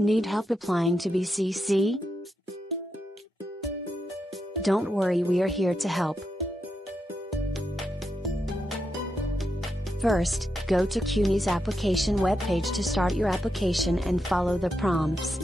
Need help applying to BCC? Don't worry, we are here to help. First, go to CUNY's application webpage to start your application and follow the prompts.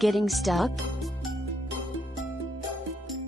Getting stuck?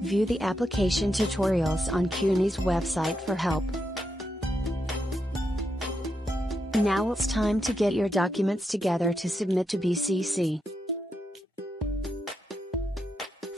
View the application tutorials on CUNY's website for help. Now it's time to get your documents together to submit to BCC.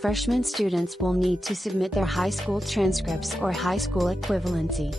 Freshman students will need to submit their high school transcripts or high school equivalency.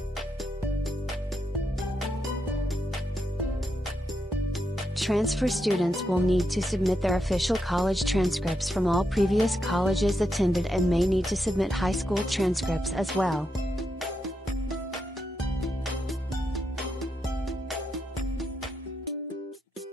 Transfer students will need to submit their official college transcripts from all previous colleges attended and may need to submit high school transcripts as well.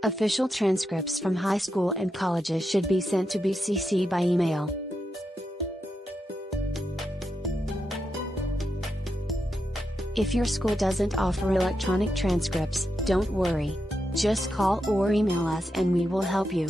Official transcripts from high school and colleges should be sent to BCC by email. If your school doesn't offer electronic transcripts, don't worry. Just call or email us and we will help you.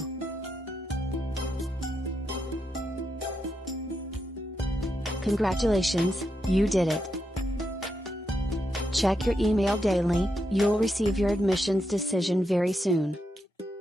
Congratulations, you did it! Check your email daily, you'll receive your admissions decision very soon.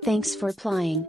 Thanks for applying.